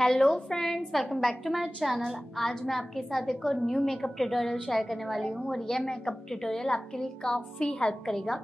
Hello friends welcome back to my channel आज मैं आपके साथ एक और न्यू मेकअप ट्यूटोरियल शेयर करने वाली हूँ और यह मेकअप ट्यूटोरियल आपके लिए काफ़ी हेल्प करेगा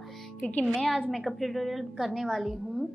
क्योंकि मैं आज मेकअप ट्यूटोरियल करने वाली हूँ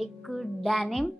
एक डैनिम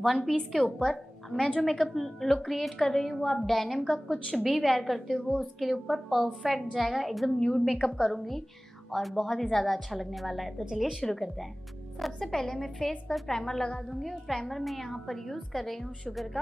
वन पीस के ऊपर। मैं जो मेकअप लुक क्रिएट कर रही हूँ, वो आप डैनिम का कुछ भी वेयर करते हो, उसके लिए ऊपर परफेक्ट जाएगा। एकदम न्यूड मेकअप करूँगी और बहुत ही ज़्यादा अच्छा लगने वाला है। तो चलिए शुरू करते हैं। सबसे पहले मैं फेस पर प्राइमर लगा दूँगी और प्राइमर मैं यहाँ पर यूज़ कर रही हूँ शुगर का।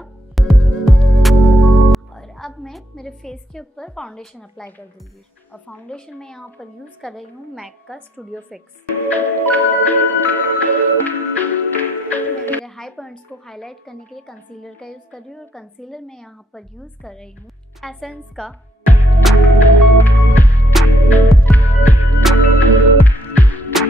और अब मैं मेरे फेस के ऊपर फाउंडेशन अप्लाई कर दूँगी। और फाउंडेशन मैं यहाँ पर यूज़ कर रही हूँ मैक का स्टूडियो फिक्स मेरे हाई पॉइंट्स को हाईलाइट करने के लिए कंसीलर का यूज़ कर रही हूँ और कंसीलर मैं यहाँ पर यूज़ कर रही हूँ एसेंस का।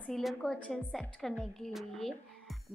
कंसीलर को अच्छे से सेट करने के लिए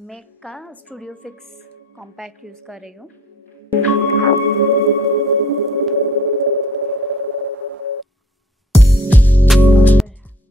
मेक का स्टूडियो फिक्स कॉम्पैक्ट यूज़ कर रही हूँ।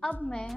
अब मैं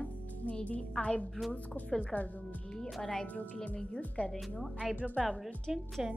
मेरी आईब्रोज को फिल कर दूँगी और आईब्रो के लिए मैं यूज़ कर रही हूँ। आईब्रो पाउडर टिन टिन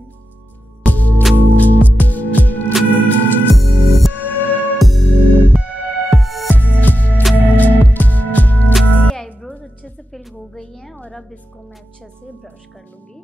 फिल हो गई हैं और अब इसको मैं अच्छे से ब्रश कर लूँगी।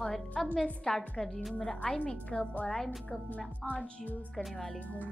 और अब मैं स्टार्ट कर रही हूँ मेरा आई मेकअप और आई मेकअप मैं आज यूज़ करने वाली हूँ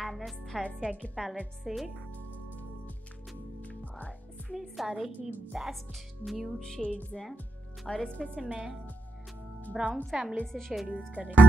एनेस्थेसिया की पैलेट से। और इसमें सारे ही बेस्ट न्यूड शेड्स हैं और इसमें से मैं ब्राउन फैमिली से शेड यूज़ कर रही हूँ।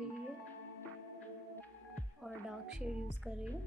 के लिए और डार्क शेड यूज़ कर रही हूँ।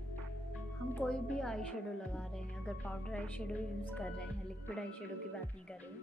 हम कोई भी आई शेडो लगा रहे हैं, अगर पाउडर आई शेडो यूज़ कर रहे हैं लिक्विड आई शेडो की बात नहीं कर रही हूँ।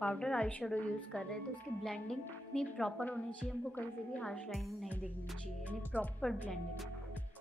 पाउडर आई शेडो यूज़ कर रहे हैं तो उसकी ब्लेंडिंग इतनी प्रॉपर होनी चाहिए, हमको कहीं से भी हार्श लाइनिंग नहीं दिखनी चाहिए यानी प्रॉपर ब्लेंडिंग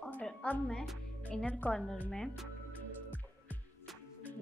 और अब मैं इनर कॉर्नर में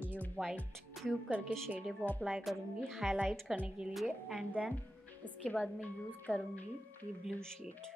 ये वाइट क्यूब करके शेड है, वो अप्लाई करूँगी हाईलाइट करने के लिए एंड देन इसके बाद मैं यूज़ करूँगी ये ब्लू शीट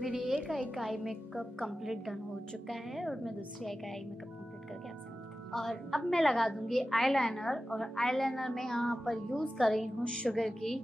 मेरी एक आई का आई मेकअप कंप्लीट डन हो चुका है और मैं दूसरी आई का आई मेकअप कंप्लीट करके आपसे और अब मैं लगा दूँगी आईलाइनर और आईलाइनर में यहाँ पर यूज़ कर रही हूँ शुगर की.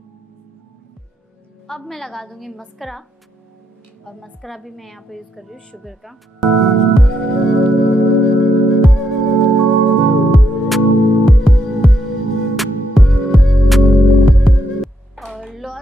अब मैं लगा दूँगी मस्करा और मस्करा भी मैं यहाँ पर यूज़ कर रही हूँ शुगर का.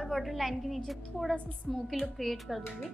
वाटर लाइन के नीचे थोड़ा सा स्मोकी लुक क्रिएट कर दूँगी।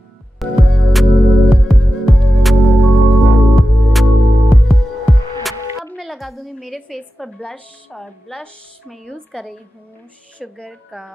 अब मैं लगा दूँगी मेरे फेस पर ब्लश और ब्लश मैं यूज़ कर रही हूँ शुगर का।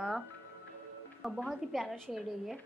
और बहुत ही प्यारा शेड है ये।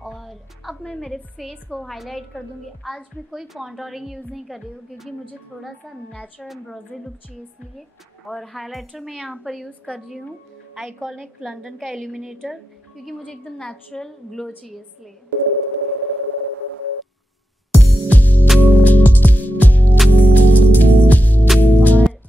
और अब मैं मेरे फेस को हाईलाइट कर दूँगी। आज मैं कोई कॉन्टोरिंग यूज़ नहीं कर रही हूँ, क्योंकि मुझे थोड़ा सा नेचुरल एम्ब्रॉयडरी लुक चाहिए इसलिए। और हाईलाइटर मैं यहाँ पर यूज़ कर रही हूँ। आईकॉनिक लंदन का एल्यूमिनेटर क्योंकि मुझे एकदम नेचुरल ग्लो चाहिए इसलिए।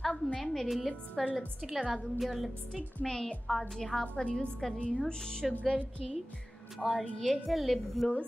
अब मैं मेरी लिप्स पर लिपस्टिक लगा दूँगी। और लिपस्टिक मैं आज यहाँ पर यूज़ कर रही हूँ शुगर की। और ये है लिप ग्लोज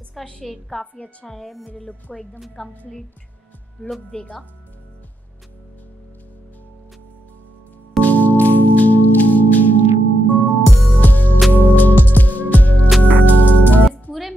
इसका शेड काफ़ी अच्छा है. मेरे लुक को एकदम कंप्लीट लुक देगा.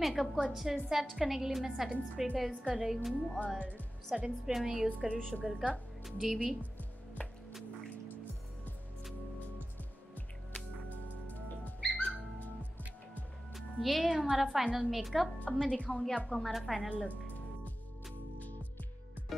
मेकअप को अच्छे सेट करने के लिए मैं सेटिंग स्प्रे का यूज़ कर रही हूँ और सेटिंग स्प्रे में यूज़ कर रही हूँ शुगर का डीवी ये है हमारा फाइनल मेकअप अब मैं दिखाऊँगी आपको हमारा फाइनल लुक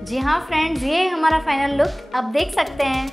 जी हाँ फ्रेंड्स ये है हमारा फाइनल लुक आप देख सकते हैं।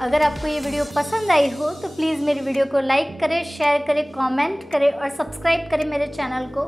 अगर आपको ये वीडियो पसंद आई हो तो प्लीज़ मेरी वीडियो को लाइक करें शेयर करें कमेंट करें और सब्सक्राइब करें मेरे चैनल को।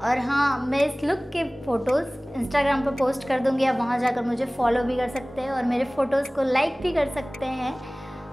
और हाँ मैं इस लुक के फ़ोटोज़ इंस्टाग्राम पर पोस्ट कर दूँगी। आप वहाँ जाकर मुझे फॉलो भी कर सकते हैं और मेरे फ़ोटोज़ को लाइक भी कर सकते हैं।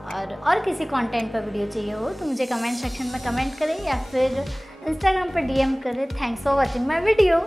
और और किसी कंटेंट पर वीडियो चाहिए हो तो मुझे कमेंट सेक्शन में कमेंट करें या फिर इंस्टाग्राम पर डीएम करें. Thanks for watching my video